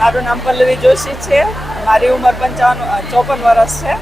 મારું નામ પલ્લવી જોશી છે. મારી ઉંમર પંચાવન ચોપન વર્ષ છે.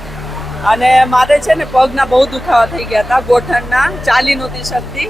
અને મારે છે ને પગના બહુ દુખાવા થઈ ગયા હતા ગોઠણના ચાલી નહોતી શકતી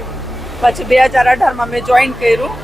પછી બે હજાર અઢારમાં મેં જોઈન કર્યું.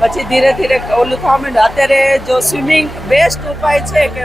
પછી ધીરે ધીરે ઓલું થવા માંડ્યું. અત્યારે જો સ્વિમિંગ બેસ્ટ ઉપાય છે કે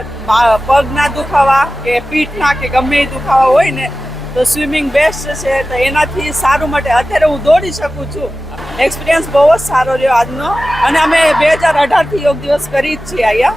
પગના દુખાવા કે પીઠના કે ગમે એ દુખાવા હોય ને તો સ્વિમિંગ બેસ્ટ છે. તો એનાથી સારું માટે અત્યારે હું દોડી શકું છું. એક્સપિરિયન્સ બહુ જ સારો રહ્યો આજનો. અને અમે બે હજાર અઢારથી યોગ દિવસ કરી જ છીએ અહીંયા.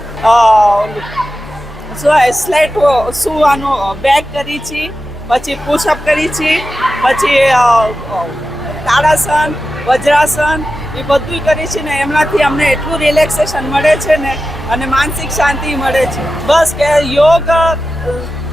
સ્લેટ સુવાનું બેગ કરી છીએ, પછી પુશઅપ કરી છીએ, પછી તાળાસન, વજ્રાસન, એ બધું કરી છે ને એમનાથી અમને એટલું રિલેક્સેશન મળે છે ને, અને માનસિક શાંતિ મળે છે. બસ કે યોગ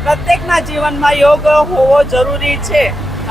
પ્રત્યેકના જીવનમાં યોગ હોવો જરૂરી છે.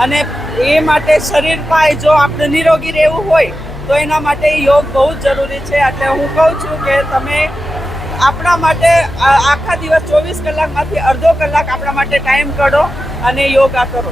અને એ માટે શરીર પાય જો આપણે નિરોગી રહેવું હોય, તો એના માટે યોગ બહુ જ જરૂરી છે. એટલે હું કહું છું કે તમે આપણા માટે આખા દિવસ ચોવીસ કલાકમાંથી અડધો કલાક આપણા માટે ટાઈમ કાઢો અને યોગા કરો.